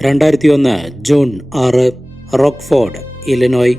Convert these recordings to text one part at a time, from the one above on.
രണ്ടായിരത്തി ഒന്ന് ജൂൺ ആറ് റോക്ക്ഫോർഡ് ഇലിനോയ്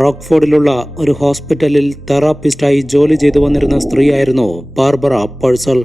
റോക്ക്ഫോർഡിലുള്ള ഒരു ഹോസ്പിറ്റലിൽ തെറാപ്പിസ്റ്റായി ജോലി ചെയ്തു വന്നിരുന്ന സ്ത്രീയായിരുന്നു ബാർബറ പേഴ്സൽ.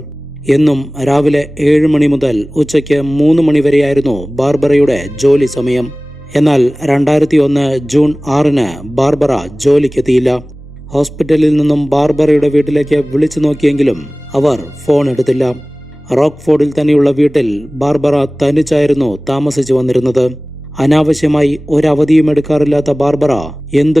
എന്നും രാവിലെ ഏഴ് മണി മുതൽ ഉച്ചയ്ക്ക് മൂന്ന് മണി വരെയായിരുന്നു ബാർബറയുടെ ജോലി സമയം. എന്നാൽ രണ്ടായിരത്തി ഒന്ന് ജൂൺ ആറിന് ബാർബറ ജോലിക്കെത്തിയില്ല. ഹോസ്പിറ്റലിൽ നിന്നും ബാർബറയുടെ വീട്ടിലേക്ക് വിളിച്ചു നോക്കിയെങ്കിലും അവർ ഫോൺ എടുത്തില്ല. റോക്ക്ഫോർഡിൽ തന്നെയുള്ള വീട്ടിൽ ബാർബറ തനിച്ചായിരുന്നു താമസിച്ചു വന്നിരുന്നത്. അനാവശ്യമായി ഒരവധിയും എടുക്കാറില്ലാത്ത ബാർബറ എന്ത്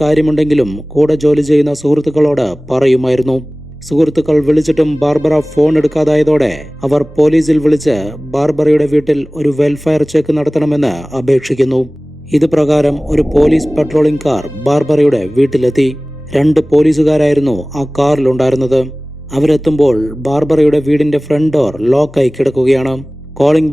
കാര്യമുണ്ടെങ്കിലും കൂടെ ജോലി ചെയ്യുന്ന സുഹൃത്തുക്കളോട് പറയുമായിരുന്നു. സുഹൃത്തുക്കൾ വിളിച്ചിട്ടും ബാർബറ ഫോൺ എടുക്കാതായതോടെ അവർ പോലീസിൽ വിളിച്ച് ബാർബറയുടെ വീട്ടിൽ ഒരു വെൽഫെയർ ചെക്ക് നടത്തണമെന്ന് അപേക്ഷിക്കുന്നു. ഇത് പ്രകാരം ഒരു പോലീസ് പട്രോളിംഗ് കാർ ബാർബറയുടെ വീട്ടിലെത്തി. രണ്ട് പോലീസുകാരായിരുന്നു ആ കാറിലുണ്ടായിരുന്നത്. അവരെത്തുമ്പോൾ ബാർബറയുടെ വീടിന്റെ ഫ്രണ്ട് ഡോർ ലോക്കായി കിടക്കുകയാണ്. കോളിംഗ്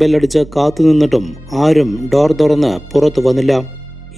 ബെല്ലടിച്ച് കാത്തു നിന്നിട്ടും ആരും ഡോർ തുറന്ന് പുറത്തു വന്നില്ല.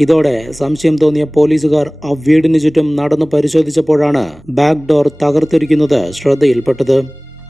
ഇതോടെ സംശയം തോന്നിയ പോലീസുകാർ ആ വീടിന് ചുറ്റും നടന്നു പരിശോധിച്ചപ്പോഴാണ് ബാക്ക് ഡോർ തകർത്തിരിക്കുന്നത് ശ്രദ്ധയിൽപ്പെട്ടത്.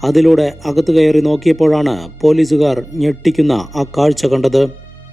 അതിലൂടെ അകത്തു കയറി നോക്കിയപ്പോഴാണ് പോലീസുകാർ ഞെട്ടിക്കുന്ന ആ കാഴ്ച കണ്ടത്.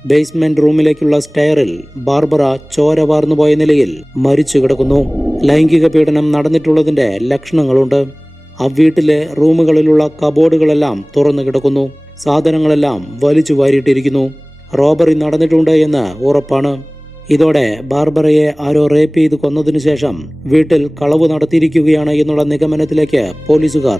ബേസ്മെന്റ് റൂമിലേക്കുള്ള സ്റ്റെയറിൽ ബാർബറ ചോര വാർന്നുപോയ നിലയിൽ മരിച്ചു കിടക്കുന്നു ലൈംഗിക പീഡനം നടന്നിട്ടുള്ളതിന്റെ ലക്ഷണങ്ങളുണ്ട്. ആ വീട്ടിലെ റൂമുകളിലുള്ള കബോർഡുകളെല്ലാം തുറന്നു കിടക്കുന്നു. സാധനങ്ങളെല്ലാം വലിച്ചു വാരിയിട്ടിരിക്കുന്നു. റോബറി നടന്നിട്ടുണ്ട് എന്ന് ഉറപ്പാണ്. ഇതോടെ ബാർബറയെ ആരോ റേപ്പ് ചെയ്ത് കൊന്നതിനു ശേഷം വീട്ടിൽ കളവ് നടത്തിയിരിക്കുകയാണ് എന്നുള്ള നിഗമനത്തിലേക്ക് പോലീസുകാർ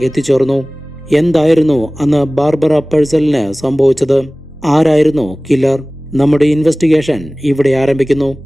എത്തിച്ചേർന്നു. എന്തായിരുന്നു അന്ന് ബാർബറ പേഴ്സലിന് സംഭവിച്ചത്? ആരായിരുന്നു കില്ലർ? നമ്മുടെ ഇൻവെസ്റ്റിഗേഷൻ ഇവിടെ ആരംഭിക്കുന്നു.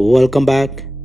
Welcome back.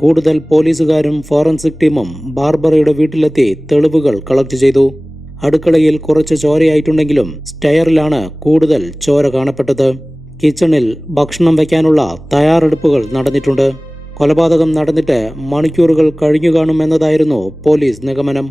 കൂടുതൽ പോലീസുകാരും ഫോറൻസിക് ടീമും ബാർബറയുടെ വീട്ടിലെത്തി തെളിവുകൾ കളക്ട് ചെയ്തു. അടുക്കളയിൽ കുറച്ച് ചോരയായിട്ടുണ്ടെങ്കിലും സ്റ്റയറിലാണ് കൂടുതൽ ചോര കാണപ്പെട്ടത്. കിച്ചണിൽ ഭക്ഷണം വയ്ക്കാനുള്ള തയ്യാറെടുപ്പുകൾ നടന്നിട്ടുണ്ട്. കൊലപാതകം നടന്നിട്ട് മണിക്കൂറുകൾ കഴിഞ്ഞു കാണുമെന്നതായിരുന്നു പോലീസ് നിഗമനം.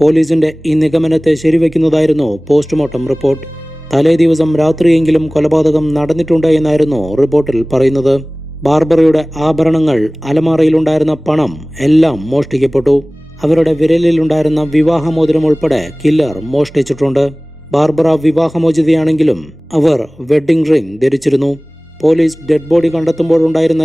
പോലീസിന്റെ ഈ നിഗമനത്തെ ശരിവെക്കുന്നതായിരുന്നു പോസ്റ്റ്മോർട്ടം റിപ്പോർട്ട്. തലേ ദിവസം രാത്രിയെങ്കിലും കൊലപാതകം നടന്നിട്ടുണ്ട് എന്നായിരുന്നു റിപ്പോർട്ടിൽ പറയുന്നത്. ബാർബറയുടെ ആഭരണങ്ങൾ അലമാറയിലുണ്ടായിരുന്ന പണം എല്ലാം മോഷ്ടിക്കപ്പെട്ടു. അവരുടെ വിരലിലുണ്ടായിരുന്ന വിവാഹമോതിരം ഉൾപ്പെടെ കില്ലർ മോഷ്ടിച്ചിട്ടുണ്ട്. ബാർബറ വിവാഹമോചിതയാണെങ്കിലും അവർ വെഡ്ഡിംഗ് റിംഗ് ധരിച്ചിരുന്നു. പോലീസ് ഡെഡ് ബോഡി കണ്ടെത്തുമ്പോഴുണ്ടായിരുന്ന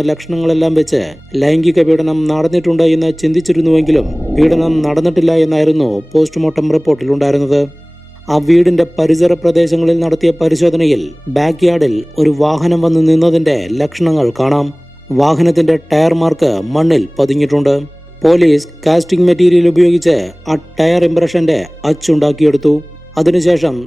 ലക്ഷണങ്ങളെല്ലാം വെച്ച് ലൈംഗിക പീഡനം നടന്നിട്ടുണ്ട് എന്ന് ചിന്തിച്ചിരുന്നുവെങ്കിലും പീഡനം നടന്നിട്ടില്ല എന്നായിരുന്നു പോസ്റ്റ്മോർട്ടം റിപ്പോർട്ടിലുണ്ടായിരുന്നത്. ആ വീടിന്റെ പരിസര പ്രദേശങ്ങളിൽ നടത്തിയ പരിശോധനയിൽ ബാക്ക് യാർഡിൽ ഒരു വാഹനം വന്ന് നിന്നതിന്റെ ലക്ഷണങ്ങൾ കാണാം. വാഹനത്തിന്റെ ടയർ മാർക്ക് മണ്ണിൽ പതിഞ്ഞിട്ടുണ്ട്. പോലീസ് കാസ്റ്റിംഗ് മെറ്റീരിയൽ ഉപയോഗിച്ച് ആ ടയർ ഇംപ്രഷന്റെ അച്ചുണ്ടാക്കിയെടുത്തു അതിനുശേഷം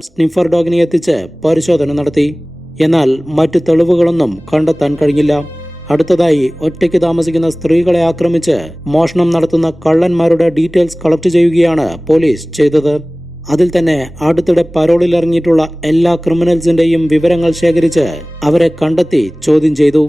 സ്നിഫർ ഡോഗിനെ എത്തിച്ച് പരിശോധന നടത്തി. എന്നാൽ മറ്റു തെളിവുകളൊന്നും കണ്ടെത്താൻ കഴിഞ്ഞില്ല. അടുത്തതായി ഒറ്റയ്ക്ക് താമസിക്കുന്ന സ്ത്രീകളെ ആക്രമിച്ച് മോഷണം നടത്തുന്ന കള്ളന്മാരുടെ ഡീറ്റെയിൽസ് കളക്ട് ചെയ്യുകയാണ് പോലീസ് ചെയ്തത്. അതിൽ തന്നെ അടുത്തിടെ പരോളിൽ ഇറങ്ങിയിട്ടുള്ള എല്ലാ ക്രിമിനൽസിന്റെയും വിവരങ്ങൾ ശേഖരിച്ച് അവരെ കണ്ടെത്തി ചോദ്യം ചെയ്തു.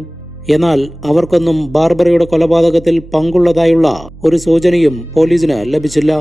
എന്നാൽ അവർക്കൊന്നും ബാർബറയുടെ കൊലപാതകത്തിൽ പങ്കുള്ളതായുള്ള ഒരു സൂചനയും പോലീസിന് ലഭിച്ചില്ല.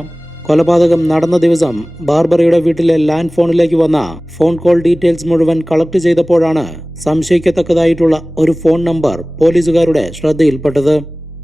കൊലപാതകം നടന്ന ദിവസം ബാർബറയുടെ വീട്ടിലെ ലാൻഡ് ഫോണിലേക്ക് വന്ന ഫോൺ കോൾ ഡീറ്റെയിൽസ് മുഴുവൻ കളക്ട് ചെയ്തപ്പോഴാണ് സംശയിക്കത്തക്കതായിട്ടുള്ള ഒരു ഫോൺ നമ്പർ പോലീസുകാരുടെ ശ്രദ്ധയിൽപ്പെട്ടത്.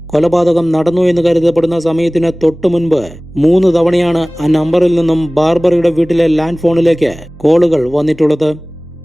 കൊലപാതകം നടന്നു എന്ന് കരുതപ്പെടുന്ന സമയത്തിന് തൊട്ടു മുൻപ് മൂന്ന് തവണയാണ് ആ നമ്പറിൽ നിന്നും ബാർബറയുടെ വീട്ടിലെ ലാൻഡ് ഫോണിലേക്ക് കോളുകൾ വന്നിട്ടുള്ളത്.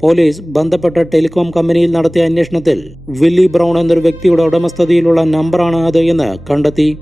പോലീസ് ബന്ധപ്പെട്ട ടെലികോം കമ്പനിയിൽ നടത്തിയ അന്വേഷണത്തിൽ വില്ലി ബ്രൗൺ എന്നൊരു വ്യക്തിയുടെ ഉടമസ്ഥതയിലുള്ള നമ്പറാണ് അത് എന്ന് കണ്ടെത്തി.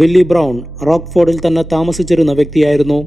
വില്ലി ബ്രൗൺ റോക്ക്ഫോർഡിൽ തന്നെ താമസിച്ചിരുന്ന വ്യക്തിയായിരുന്നു.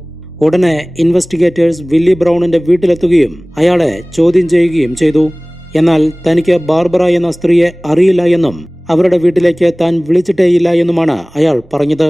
ഉടനെ ഇൻവെസ്റ്റിഗേറ്റേഴ്സ് വില്ലി ബ്രൗണിന്റെ വീട്ടിലെത്തുകയും അയാളെ ചോദ്യം ചെയ്യുകയും ചെയ്തു. എന്നാൽ തനിക്ക് ബാർബറ എന്ന സ്ത്രീയെ അറിയില്ല എന്നും അവരുടെ വീട്ടിലേക്ക് താൻ വിളിച്ചിട്ടേയില്ല എന്നുമാണ് അയാൾ പറഞ്ഞത്.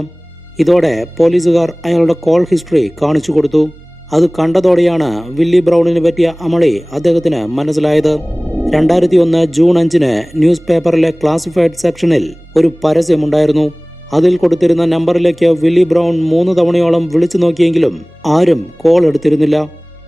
ഇതോടെ പോലീസുകാർ അയാളുടെ കോൾ ഹിസ്റ്ററി കാണിച്ചു കൊടുത്തു. അത് കണ്ടതോടെയാണ് വില്ലി ബ്രൗണിന് പറ്റിയ അമളി അദ്ദേഹത്തിന് മനസ്സിലായത്. രണ്ടായിരത്തി ഒന്ന് ജൂൺ അഞ്ചിന് ന്യൂസ് പേപ്പറിലെ ക്ലാസിഫൈഡ് സെക്ഷനിൽ ഒരു പരസ്യമുണ്ടായിരുന്നു. അതിൽ കൊടുത്തിരുന്ന നമ്പറിലേക്ക് വില്ലി ബ്രൗൺ മൂന്ന് തവണയോളം വിളിച്ചു നോക്കിയെങ്കിലും ആരും കോൾ എടുത്തിരുന്നില്ല.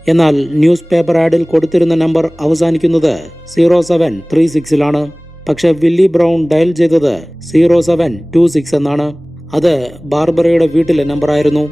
എന്നാൽ ന്യൂസ് പേപ്പർ ആഡിൽ കൊടുത്തിരുന്ന നമ്പർ അവസാനിക്കുന്നത് സീറോ സെവൻ ത്രീ സിക്സിലാണ്. പക്ഷെ വില്ലി ബ്രൗൺ ഡയൽ ചെയ്തത് സീറോ സെവൻ ടു സിക്സ് എന്നാണ്. അത് ബാർബറയുടെ വീട്ടിലെ നമ്പറായിരുന്നു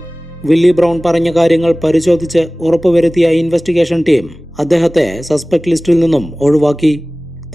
വില്ലി ബ്രൗൺ പറഞ്ഞ കാര്യങ്ങൾ പരിശോധിച്ച് ഉറപ്പുവരുത്തിയ ഇൻവെസ്റ്റിഗേഷൻ ടീം അദ്ദേഹത്തെ സസ്പെക്ട് ലിസ്റ്റിൽ നിന്നും ഒഴിവാക്കി.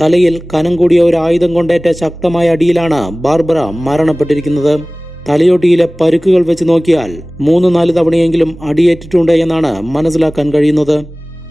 തലയിൽ കനം കൂടിയ ഒരു ആയുധം കൊണ്ടേറ്റ ശക്തമായ അടിയിലാണ് ബാർബറ മരണപ്പെട്ടിരിക്കുന്നത്. തലയോട്ടിയിലെ പരുക്കുകൾ വെച്ച് നോക്കിയാൽ മൂന്ന് നാല് തവണയെങ്കിലും അടിയേറ്റിട്ടുണ്ട് എന്നാണ് മനസ്സിലാക്കാൻ കഴിയുന്നത്.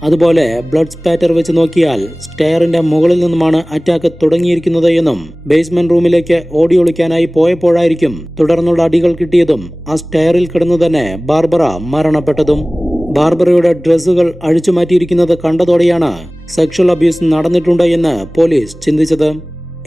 അതുപോലെ ബ്ലഡ് സ്പാറ്റർ വെച്ച് നോക്കിയാൽ സ്റ്റെയറിന്റെ മുകളിൽ നിന്നുമാണ് അറ്റാക്ക് തുടങ്ങിയിരിക്കുന്നത് എന്നും ബേസ്മെന്റ് റൂമിലേക്ക് ഓടി ഒളിക്കാനായി പോയപ്പോഴായിരിക്കും തുടർന്നുള്ള അടികൾ കിട്ടിയതും ആ സ്റ്റെയറിൽ കിടന്നു തന്നെ ബാർബറ മരണപ്പെട്ടതും. ബാർബറയുടെ ഡ്രസ്സുകൾ അഴിച്ചുമാറ്റിയിരിക്കുന്നത് കണ്ടതോടെയാണ് സെക്ഷൽ അബ്യൂസ് നടന്നിട്ടുണ്ട് എന്ന് പോലീസ് ചിന്തിച്ചത്.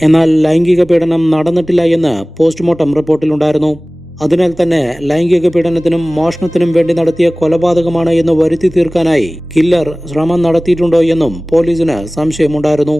എന്നാൽ ലൈംഗിക പീഡനം നടന്നിട്ടില്ല എന്ന് പോസ്റ്റ്മോർട്ടം റിപ്പോർട്ടിലുണ്ടായിരുന്നു അതിനാൽ തന്നെ ലൈംഗിക പീഡനത്തിനും മോഷണത്തിനും വേണ്ടി നടത്തിയ കൊലപാതകമാണ് എന്ന് വരുത്തി തീർക്കാനായി കില്ലർ ശ്രമം നടത്തിയിട്ടുണ്ടോ എന്നും പോലീസിന് സംശയമുണ്ടായിരുന്നു.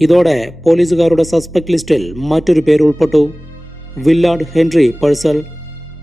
ഇതോടെ പോലീസുകാരുടെ സസ്പെക്ട് ലിസ്റ്റിൽ മറ്റൊരു പേര് ഉൾപ്പെട്ടു. Willard Henry Pursel.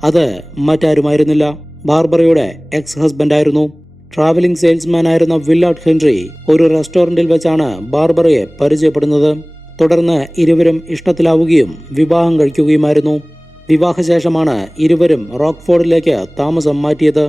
അത് മറ്റാരുമായിരുന്നില്ല. ബാർബറയുടെ എക്സ് ഹസ്ബൻഡായിരുന്നു ട്രാവലിംഗ് സെയിൽസ്മാൻ ആയിരുന്ന വില്ലാർഡ് ഹെൻറി ഒരു റെസ്റ്റോറന്റിൽ വെച്ചാണ് ബാർബറയെ പരിചയപ്പെടുന്നത്. തുടർന്ന് ഇരുവരും ഇഷ്ടത്തിലാവുകയും വിവാഹം കഴിക്കുകയുമായിരുന്നു. വിവാഹശേഷമാണ് ഇരുവരും റോക്ക്ഫോർഡിലേക്ക് താമസം മാറ്റിയത്.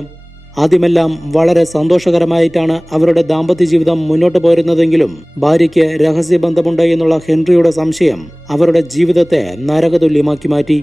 ആദ്യമെല്ലാം വളരെ സന്തോഷകരമായിട്ടാണ് അവരുടെ ദാമ്പത്യ ജീവിതം മുന്നോട്ട് പോരുന്നതെങ്കിലും ഭാര്യയ്ക്ക് രഹസ്യബന്ധമുണ്ട് എന്നുള്ള ഹെൻറിയുടെ സംശയം അവരുടെ ജീവിതത്തെ നരകതുല്യമാക്കി മാറ്റി.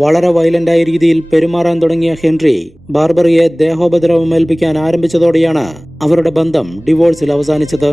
വളരെ വയലന്റായ രീതിയിൽ പെരുമാറാൻ തുടങ്ങിയ ഹെൻറി ബാർബറിയെ ദേഹോപദ്രവം ഏൽപ്പിക്കാൻ ആരംഭിച്ചതോടെയാണ് അവരുടെ ബന്ധം ഡിവോഴ്സിൽ അവസാനിച്ചത്.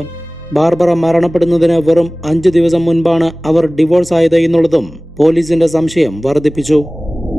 ബാർബറ മരണപ്പെടുന്നതിന് വെറും അഞ്ചു ദിവസം മുൻപാണ് അവർ ഡിവോഴ്സ് ആയത് എന്നുള്ളതും പോലീസിന്റെ സംശയം വർദ്ധിപ്പിച്ചു.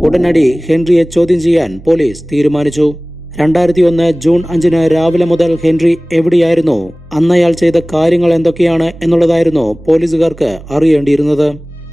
ഉടനടി ഹെൻറിയെ ചോദ്യം ചെയ്യാൻ പോലീസ് തീരുമാനിച്ചു. രണ്ടായിരത്തി ഒന്ന് ജൂൺ അഞ്ചിന് രാവിലെ മുതൽ ഹെൻറി എവിടെയായിരുന്നു? അന്നയാൾ ചെയ്ത കാര്യങ്ങൾ എന്തൊക്കെയാണ് എന്നുള്ളതായിരുന്നു പോലീസുകാർക്ക് അറിയേണ്ടിയിരുന്നത്.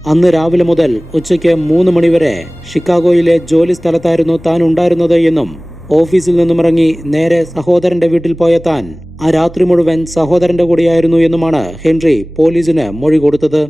അന്ന് രാവിലെ മുതൽ ഉച്ചയ്ക്ക് മൂന്ന് മണിവരെ ഷിക്കാഗോയിലെ ജോലി സ്ഥലത്തായിരുന്നു താൻ ഉണ്ടായിരുന്നത് എന്നും ഓഫീസിൽ നിന്നും ഇറങ്ങി നേരെ സഹോദരന്റെ വീട്ടിൽ പോയ താൻ ആ രാത്രി മുഴുവൻ സഹോദരന്റെ കൂടെയായിരുന്നു എന്നുമാണ് ഹെൻറി പോലീസിന് മൊഴി കൊടുത്തത്.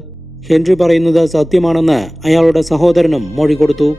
ഹെൻറി പറയുന്നത് സത്യമാണെന്ന് അയാളുടെ സഹോദരനും മൊഴി കൊടുത്തു.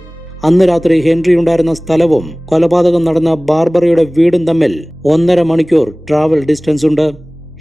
അന്ന് രാത്രി ഹെൻറി ഉണ്ടായിരുന്ന സ്ഥലവും കൊലപാതകം നടന്ന ബാർബറയുടെ വീടും തമ്മിൽ ഒന്നര മണിക്കൂർ ട്രാവൽ ഡിസ്റ്റൻസ് ഉണ്ട്.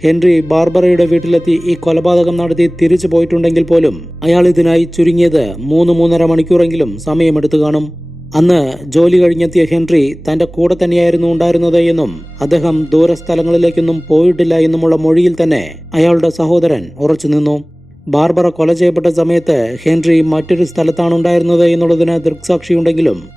ഹെൻറി ബാർബറയുടെ വീട്ടിലെത്തി ഈ കൊലപാതകം നടത്തി തിരിച്ചു പോയിട്ടുണ്ടെങ്കിൽ പോലും അയാൾ ഇതിനായി ചുരുങ്ങിയത് മൂന്ന് മൂന്നര മണിക്കൂറെങ്കിലും സമയമെടുത്തു കാണും. അന്ന് ജോലി കഴിഞ്ഞെത്തിയ ഹെൻറി തന്റെ കൂടെ തന്നെയായിരുന്നു ഉണ്ടായിരുന്നത് എന്നും അദ്ദേഹം ദൂരസ്ഥലങ്ങളിലേക്കൊന്നും പോയിട്ടില്ല എന്നുമുള്ള മൊഴിയിൽ തന്നെ അയാളുടെ സഹോദരൻ ഉറച്ചുനിന്നു ബാർബറ കൊല ചെയ്യപ്പെട്ട സമയത്ത് ഹെൻറി മറ്റൊരു സ്ഥലത്താണ് ഉണ്ടായിരുന്നത് എന്നുള്ളതിന് ദൃക്സാക്ഷിയുണ്ടെങ്കിലും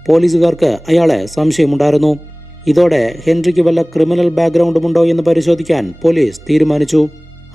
പോലീസുകാർക്ക് അയാളെ സംശയമുണ്ടായിരുന്നു. ഇതോടെ ഹെൻറിക്ക് വല്ല ക്രിമിനൽ ബാക്ക്ഗ്രൗണ്ടുമുണ്ടോ എന്ന് പരിശോധിക്കാൻ പോലീസ് തീരുമാനിച്ചു.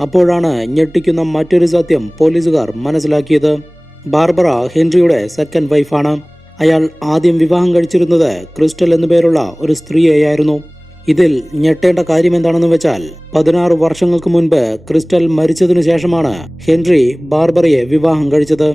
അപ്പോഴാണ് ഞെട്ടിക്കുന്ന മറ്റൊരു സത്യം പോലീസുകാർ മനസ്സിലാക്കിയത്. ബാർബറ ഹെൻറിയുടെ സെക്കൻഡ് വൈഫാണ് അയാൾ ആദ്യം വിവാഹം കഴിച്ചിരുന്നത് ക്രിസ്റ്റൽ എന്നു പേരുള്ള ഒരു സ്ത്രീയെയായിരുന്നു. ഇതിൽ ഞെട്ടേണ്ട കാര്യം എന്താണെന്ന് വെച്ചാൽ പതിനാറ് വർഷങ്ങൾക്ക് മുൻപ് ക്രിസ്റ്റൽ മരിച്ചതിനു ശേഷമാണ് ഹെൻറി ബാർബറയെ വിവാഹം കഴിച്ചത്.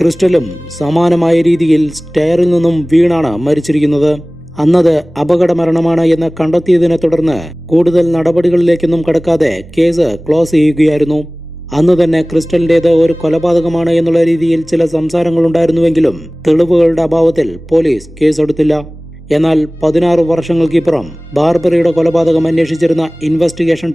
ക്രിസ്റ്റലും സമാനമായ രീതിയിൽ സ്റ്റെയറിൽ നിന്നും വീണാണ് മരിച്ചിരിക്കുന്നത്. അന്നത് അപകട മരണമാണ് എന്ന് കണ്ടെത്തിയതിനെ തുടർന്ന് കൂടുതൽ നടപടികളിലേക്കൊന്നും കടക്കാതെ കേസ് ക്ലോസ് ചെയ്യുകയായിരുന്നു. അന്ന് തന്നെ ക്രിസ്റ്റലിന്റേത് ഒരു കൊലപാതകമാണ് എന്നുള്ള രീതിയിൽ ചില സംസാരങ്ങൾ ഉണ്ടായിരുന്നുവെങ്കിലും തെളിവുകളുടെ അഭാവത്തിൽ പോലീസ് കേസെടുത്തില്ല. എന്നാൽ പതിനാറ് വർഷങ്ങൾക്കിപ്പുറം ബാർബറിയുടെ കൊലപാതകം അന്വേഷിച്ചിരുന്ന ഇൻവെസ്റ്റിഗേഷൻ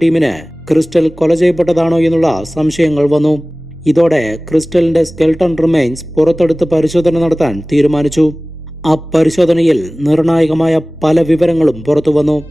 ടീമിന് ക്രിസ്റ്റൽ കൊല ചെയ്യപ്പെട്ടതാണോ എന്നുള്ള സംശയങ്ങൾ വന്നു. ഇതോടെ ക്രിസ്റ്റലിന്റെ സ്കെൽട്ടൺ റിമൈൻസ് പുറത്തെടുത്ത് പരിശോധന നടത്താൻ തീരുമാനിച്ചു. ആ പരിശോധനയിൽ നിർണായകമായ പല വിവരങ്ങളും പുറത്തുവന്നു.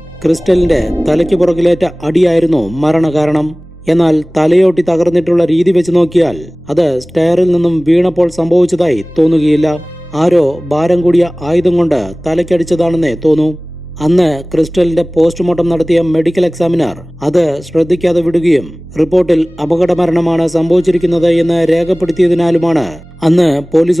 ക്രിസ്റ്റലിന്റെ തലയ്ക്ക് പുറകിലേറ്റ അടിയായിരുന്നു മരണകാരണം. എന്നാൽ തലയോട്ടി തകർന്നിട്ടുള്ള രീതി വെച്ച് നോക്കിയാൽ അത് സ്റ്റെയറിൽ നിന്നും വീണപ്പോൾ സംഭവിച്ചതായി തോന്നുകയില്ല. ആരോ ഭാരം കൂടിയ ആയുധം കൊണ്ട് തലയ്ക്കടിച്ചതാണെന്നേ തോന്നൂ. അന്ന് ക്രിസ്റ്റലിന്റെ പോസ്റ്റ്മോർട്ടം നടത്തിയ മെഡിക്കൽ എക്സാമിനർ അത് ശ്രദ്ധിക്കാതെ വിടുകയും റിപ്പോർട്ടിൽ അപകടമരണമാണ് സംഭവിച്ചിരിക്കുന്നത് എന്ന് രേഖപ്പെടുത്തിയതിനാലുമാണ് അന്ന് പോലീസ്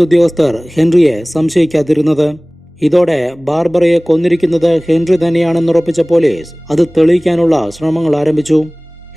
ഉദ്യോഗസ്ഥർ ഹെൻറിയെ സംശയിക്കാതിരുന്നത്. ഇതോടെ ബാർബറയെ കൊന്നിരിക്കുന്നത് ഹെൻറി തന്നെയാണെന്നുറപ്പിച്ച പോലീസ് അത് തെളിയിക്കാനുള്ള ശ്രമങ്ങൾ ആരംഭിച്ചു.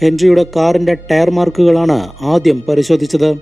ഹെൻറിയുടെ കാറിന്റെ ടയർ മാർക്കുകളാണ് ആദ്യം പരിശോധിച്ചത്.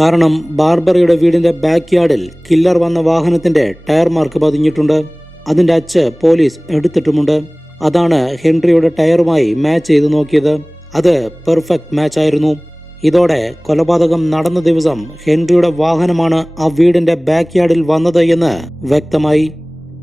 കാരണം ബാർബറയുടെ വീടിന്റെ ബാക്ക് യാർഡിൽ കില്ലർ വന്ന വാഹനത്തിന്റെ ടയർ മാർക്ക് പതിഞ്ഞിട്ടുണ്ട്. അതിന്റെ അച്ച് പോലീസ് എടുത്തിട്ടുമുണ്ട്. അതാണ് ഹെൻറിയുടെ ടയറുമായി മാച്ച് ചെയ്ത് നോക്കിയത്. അത് പെർഫെക്റ്റ് മാച്ച് ആയിരുന്നു. ഇതോടെ കൊലപാതകം നടന്ന ദിവസം ഹെൻറിയുടെ വാഹനമാണ് ആ വീടിന്റെ ബാക്ക് യാർഡിൽ വന്നത് എന്ന് വ്യക്തമായി.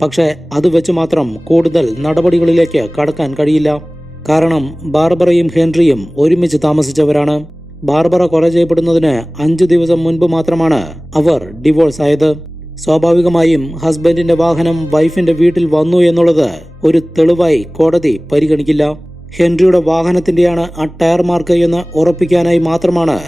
പക്ഷേ അത് വെച്ച് മാത്രം കൂടുതൽ നടപടികളിലേക്ക് കടക്കാൻ കഴിയില്ല. കാരണം ബാർബറയും ഹെൻറിയും ഒരുമിച്ച് താമസിച്ചവരാണ്. ബാർബറ കൊല ചെയ്യപ്പെടുന്നതിന് അഞ്ചു ദിവസം മുൻപ് മാത്രമാണ് അവർ ഡിവോഴ്സ് ആയത്. സ്വാഭാവികമായും ഹസ്ബൻഡിന്റെ വാഹനം വൈഫിന്റെ വീട്ടിൽ വന്നു എന്നുള്ളത് ഒരു തെളിവായി കോടതി പരിഗണിക്കില്ല. ഹെൻറിയുടെ വാഹനത്തിന്റെയാണ് ആ ടയർ മാർക്ക് എന്ന് ഉറപ്പിക്കാനായി മാത്രമാണ്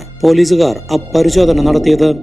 പോലീസുകാർ ആ പരിശോധന നടത്തിയത്.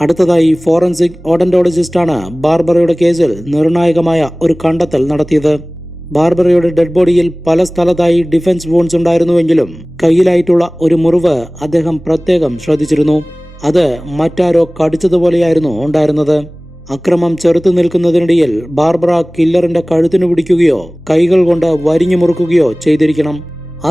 അടുത്തതായി ഫോറൻസിക് ഓഡന്റോളജിസ്റ്റാണ് ബാർബറയുടെ കേസിൽ നിർണായകമായ ഒരു കണ്ടെത്തൽ നടത്തിയത്. ബാർബറയുടെ ഡെഡ് ബോഡിയിൽ പല സ്ഥലത്തായി ഡിഫൻസ് വോൺസ് ഉണ്ടായിരുന്നുവെങ്കിലും കയ്യിലായിട്ടുള്ള ഒരു മുറിവ് അദ്ദേഹം പ്രത്യേകം ശ്രദ്ധിച്ചിരുന്നു. അത് മറ്റാരോ കടിച്ചതുപോലെയായിരുന്നു ഉണ്ടായിരുന്നത്. അക്രമം ചെറുത്തു നിൽക്കുന്നതിനിടയിൽ ബാർബറ കില്ലറിന്റെ കഴുത്തിനു പിടിക്കുകയോ കൈകൾ കൊണ്ട് വരിഞ്ഞു മുറുക്കുകയോ ചെയ്തിരിക്കണം. ആ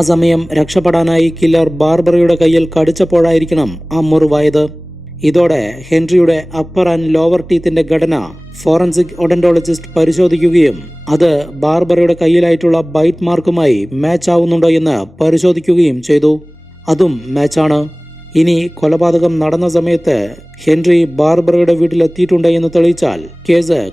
സമയം രക്ഷപ്പെടാനായി കില്ലർ ബാർബറയുടെ കയ്യിൽ കടിച്ചപ്പോഴായിരിക്കണം ആ മുറിവായത്. ഇതോടെ ഹെൻറിയുടെ അപ്പർ ആൻഡ് ലോവർ ടീത്തിന്റെ ഘടന ഫോറൻസിക് ഒഡന്റോളജിസ്റ്റ് പരിശോധിക്കുകയും അത് ബാർബറയുടെ കയ്യിലായിട്ടുള്ള ബൈറ്റ് മാർക്കുമായി മാച്ച് ആവുന്നുണ്ടോ എന്ന് പരിശോധിക്കുകയും ചെയ്തു. അതും മാച്ചാണ് ഇനി കൊലപാതകം നടന്ന സമയത്ത് ഹെൻറി ബാർബറയുടെ വീട്ടിലെത്തിയിട്ടുണ്ട് എന്ന് തെളിയിച്ചാൽ കേസ്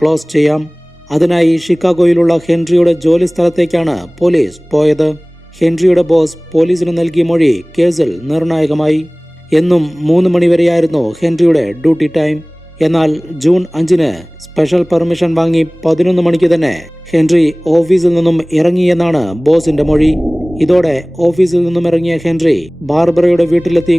ക്ലോസ് ചെയ്യാം. അതിനായി ഷിക്കാഗോയിലുള്ള ഹെൻറിയുടെ ജോലി സ്ഥലത്തേക്കാണ് പോലീസ് പോയത്. ഹെൻറിയുടെ ബോസ് പോലീസിന് നൽകിയ മൊഴി കേസിൽ നിർണായകമായി. എന്നും മൂന്ന് മണിവരെയായിരുന്നു ഹെൻറിയുടെ ഡ്യൂട്ടി ടൈം. എന്നാൽ ജൂൺ അഞ്ചിന് സ്പെഷ്യൽ പെർമിഷൻ വാങ്ങി പതിനൊന്ന് മണിക്ക് തന്നെ ഹെൻറി ഓഫീസിൽ നിന്നും ഇറങ്ങിയെന്നാണ് ബോസിന്റെ മൊഴി. ഇതോടെ ഓഫീസിൽ നിന്നും ഇറങ്ങിയ ഹെൻറി ബാർബറയുടെ വീട്ടിലെത്തി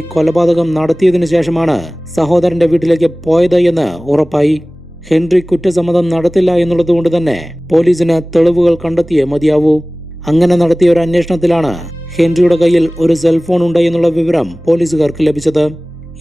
കൊലപാതകം നടത്തിയതിനു ശേഷമാണ് സഹോദരന്റെ വീട്ടിലേക്ക് പോയത് എന്ന് ഉറപ്പായി. ഹെൻറി കുറ്റസമ്മതം നടത്തില്ല എന്നുള്ളതുകൊണ്ട് തന്നെ പോലീസിന് തെളിവുകൾ കണ്ടെത്തിയേ മതിയാവൂ. അങ്ങനെ നടത്തിയ ഒരു അന്വേഷണത്തിലാണ് ഹെൻറിയുടെ കയ്യിൽ ഒരു സെൽഫോൺ ഉണ്ട് എന്നുള്ള വിവരം പോലീസുകാർക്ക് ലഭിച്ചത്.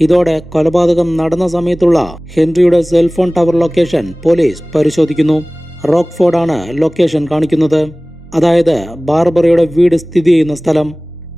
ഇതോടെ കൊലപാതകം നടന്ന സമയത്തുള്ള ഹെൻറിയുടെ സെൽഫോൺ ടവർ ലൊക്കേഷൻ പോലീസ് പരിശോധിക്കുന്നു. റോക്ക്ഫോർഡാണ് ലൊക്കേഷൻ കാണിക്കുന്നത്. അതായത് ബാർബറയുടെ വീട് സ്ഥിതി ചെയ്യുന്ന സ്ഥലം.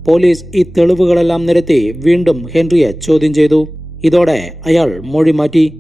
പോലീസ് ഈ തെളിവുകളെല്ലാം നിരത്തി വീണ്ടും ഹെൻറിയെ ചോദ്യം ചെയ്തു. ഇതോടെ അയാൾ മൊഴി മാറ്റി.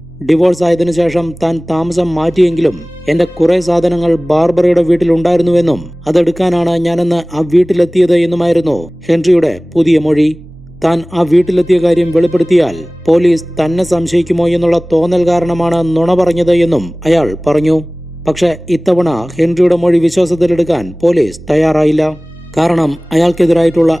ഡിവോഴ്സ് ആയതിനു ശേഷം താൻ താമസം മാറ്റിയെങ്കിലും എന്റെ കുറെ സാധനങ്ങൾ ബാർബറയുടെ വീട്ടിലുണ്ടായിരുന്നുവെന്നും അതെടുക്കാനാണ് ഞാനെന്ന് ആ വീട്ടിലെത്തിയത് എന്നുമായിരുന്നു ഹെൻറിയുടെ പുതിയ മൊഴി. താൻ ആ വീട്ടിലെത്തിയ കാര്യം വെളിപ്പെടുത്തിയാൽ പോലീസ് തന്നെ സംശയിക്കുമോ എന്നുള്ള തോന്നൽ കാരണമാണ് നുണ പറഞ്ഞത് എന്നും അയാൾ പറഞ്ഞു. പക്ഷെ ഇത്തവണ ഹെൻറിയുടെ മൊഴി വിശ്വാസത്തിലെടുക്കാൻ പോലീസ് തയ്യാറായില്ല. കാരണം അയാൾക്കെതിരായിട്ടുള്ള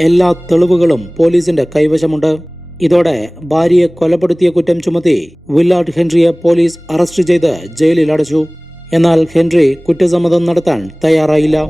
എല്ലാ തെളിവുകളും പോലീസിന്റെ കൈവശമുണ്ട്. ഇതോടെ ഭാര്യയെ കൊലപ്പെടുത്തിയ കുറ്റം ചുമത്തി വില്ലാർഡ് ഹെൻറിയെ പോലീസ് അറസ്റ്റ് ചെയ്ത് ജയിലിൽ അടച്ചു എന്നാൽ ഹെൻറി കുറ്റസമ്മതം നടത്താൻ തയ്യാറായില്ല.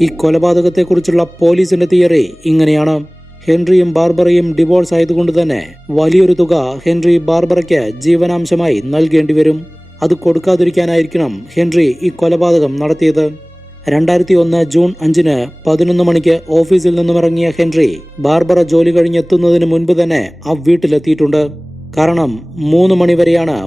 ഈ കൊലപാതകത്തെക്കുറിച്ചുള്ള പോലീസിന്റെ തിയറി ഇങ്ങനെയാണ്. ഹെൻറിയും ബാർബറയും ഡിവോഴ്സ് ആയതുകൊണ്ട് തന്നെ വലിയൊരു തുക ഹെൻറി ബാർബറയ്ക്ക് ജീവനാംശമായി നൽകേണ്ടി വരും അത് കൊടുക്കാതിരിക്കാനായിരിക്കണം ഹെൻറി ഈ കൊലപാതകം നടത്തിയത്. രണ്ടായിരത്തി ഒന്ന് ജൂൺ അഞ്ചിന് പതിനൊന്ന് മണിക്ക് ഓഫീസിൽ നിന്നും ഇറങ്ങിയ ഹെൻറി ബാർബറ ജോലി കഴിഞ്ഞെത്തുന്നതിന് മുൻപ് തന്നെ ആ വീട്ടിലെത്തിയിട്ടുണ്ട്. കാരണം മൂന്ന് മണിവരെയാണ്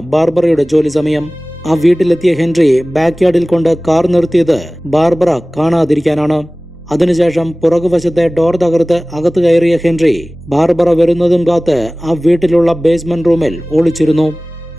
ബാർബറയുടെ ജോലി സമയം. ആ വീട്ടിലെത്തിയ ഹെൻറി ബാക്ക്യാർഡിൽ കൊണ്ട് കാർ നിർത്തിയത് ബാർബറ കാണാതിരിക്കാനാണ്. അതിനുശേഷം പുറകുവശത്തെ ഡോർ തകർത്ത് അകത്ത് കയറിയ ഹെൻറി ബാർബറ വരുന്നതും കാത്ത് ആ വീട്ടിലുള്ള ബേസ്മെന്റ് റൂമിൽ ഒളിച്ചിരുന്നു.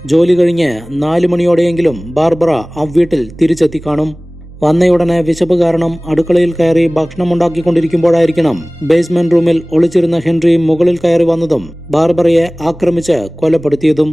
ജോലി കഴിഞ്ഞ് നാലു മണിയോടെയെങ്കിലും ബാർബറ ആ വീട്ടിൽ തിരിച്ചെത്തി കാണും. വന്നയുടനെ വിശപ്പ് കാരണം അടുക്കളയിൽ കയറി ഭക്ഷണമുണ്ടാക്കിക്കൊണ്ടിരിക്കുമ്പോഴായിരിക്കണം. ബേസ്മെന്റ് റൂമിൽ ഒളിച്ചിരുന്ന ഹെൻറി മുകളിൽ കയറി വന്നതും ബാർബറയെ ആക്രമിച്ച് കൊലപ്പെടുത്തിയതും.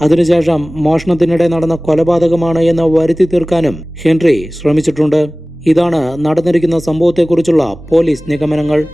അതിനുശേഷം മോഷണത്തിനിടെ നടന്ന കൊലപാതകമാണ് എന്ന് വരുത്തി തീർക്കാനും ഹെൻറി ശ്രമിച്ചിട്ടുണ്ട്. ഇതാണ് നടന്നിരിക്കുന്ന സംഭവത്തെക്കുറിച്ചുള്ള പോലീസ് നിഗമനങ്ങൾ.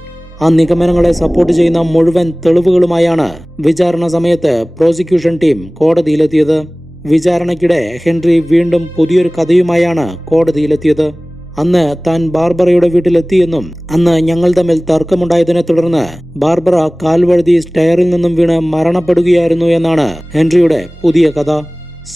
ആ നിഗമനങ്ങളെ സപ്പോർട്ട് ചെയ്യുന്ന മുഴുവൻ തെളിവുകളുമായാണ് വിചാരണ സമയത്ത് പ്രോസിക്യൂഷൻ ടീം കോടതിയിലെത്തിയത്. വിചാരണയ്ക്കിടെ ഹെൻറി വീണ്ടും പുതിയൊരു കഥയുമായാണ് കോടതിയിലെത്തിയത്. അന്ന് താൻ ബാർബറയുടെ വീട്ടിലെത്തിയെന്നും അന്ന് ഞങ്ങൾ തമ്മിൽ തർക്കമുണ്ടായതിനെ തുടർന്ന് ബാർബറ കാൽവഴുതി സ്റ്റയറിൽ നിന്നും വീണ് മരണപ്പെടുകയായിരുന്നു എന്നാണ് ഹെൻറിയുടെ പുതിയ കഥ.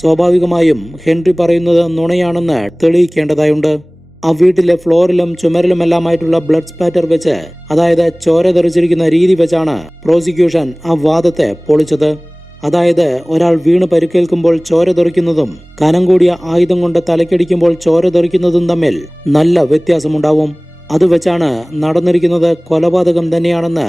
സ്വാഭാവികമായും ഹെൻറി പറയുന്നത് നുണയാണെന്ന് തെളിയിക്കേണ്ടതായുണ്ട്. ആ വീട്ടിലെ ഫ്ലോറിലും ചുമരിലുമെല്ലാമായിട്ടുള്ള ബ്ലഡ് സ്പാറ്റർ വെച്ച് അതായത് ചോര തെറിച്ചിരിക്കുന്ന രീതി വെച്ചാണ് പ്രോസിക്യൂഷൻ ആ വാദത്തെ പൊളിച്ചത്. അതായത് ഒരാൾ വീണ് പരിക്കേൽക്കുമ്പോൾ ചോര തെറിക്കുന്നതും കനം കൂടിയ ആയുധം കൊണ്ട് തലക്കടിക്കുമ്പോൾ ചോര തെറിക്കുന്നതും തമ്മിൽ നല്ല വ്യത്യാസമുണ്ടാവും. അത് വെച്ചാണ് നടന്നിരിക്കുന്നത് കൊലപാതകം തന്നെയാണെന്ന്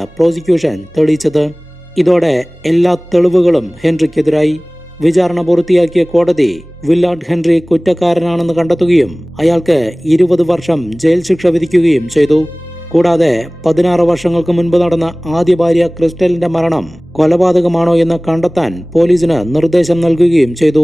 പ്രോസിക്യൂഷൻ തെളിയിച്ചത്. ഇതോടെ എല്ലാ തെളിവുകളും ഹെൻറിക്കെതിരായി. വിചാരണ പൂർത്തിയാക്കിയ കോടതി വില്ലാർഡ് ഹെൻറി കുറ്റക്കാരനാണെന്ന് കണ്ടെത്തുകയും അയാൾക്ക് ഇരുപത് വർഷം ജയിൽ ശിക്ഷ വിധിക്കുകയും ചെയ്തു. കൂടാതെ പതിനാറ് വർഷങ്ങൾക്ക് മുൻപ് നടന്ന ആദ്യ ഭാര്യ ക്രിസ്റ്റലിന്റെ മരണം കൊലപാതകമാണോ എന്ന് കണ്ടെത്താൻ പോലീസിന് നിർദ്ദേശം നൽകുകയും ചെയ്തു.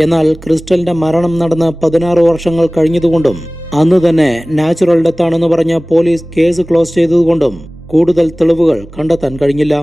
എന്നാൽ ക്രിസ്റ്റലിന്റെ മരണം നടന്ന് പതിനാറ് വർഷങ്ങൾ കഴിഞ്ഞതുകൊണ്ടും അന്ന് തന്നെ നാച്ചുറൽ ഡെത്ത് ആണെന്ന് പറഞ്ഞ് പോലീസ് കേസ് ക്ലോസ് ചെയ്തതുകൊണ്ടും കൂടുതൽ തെളിവുകൾ കണ്ടെത്താൻ കഴിഞ്ഞില്ല.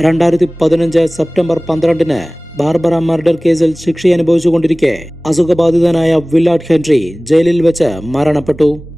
രണ്ടായിരത്തി പതിനഞ്ച് സെപ്റ്റംബർ പന്ത്രണ്ടിന് ബാർബറ മർഡർ കേസിൽ ശിക്ഷ അനുഭവിച്ചുകൊണ്ടിരിക്കെ അസുഖബാധിതനായ വില്ലാഡ് ഹെൻറി ജയിലിൽ വെച്ച് മരണപ്പെട്ടു.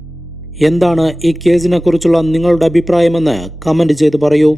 എന്താണ് ഈ കേസിനെ കുറിച്ചുള്ള നിങ്ങളുടെ അഭിപ്രായമെന്ന് കമന്റ് ചെയ്ത് പറയൂ.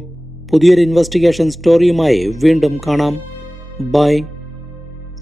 പുതിയൊരു ഇൻവെസ്റ്റിഗേഷൻ സ്റ്റോറിയുമായി വീണ്ടും കാണാം. ബൈ.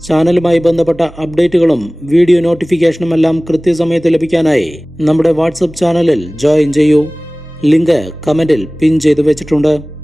ചാനലുമായി ബന്ധപ്പെട്ട അപ്ഡേറ്റുകളും വീഡിയോ നോട്ടിഫിക്കേഷനും എല്ലാം കൃത്യസമയത്ത് ലഭിക്കാനായി നമ്മുടെ വാട്സപ്പ് ചാനലിൽ ജോയിൻ ചെയ്യൂ. ലിങ്ക് കമന്റിൽ പിൻ ചെയ്തു വെച്ചിട്ടുണ്ട്.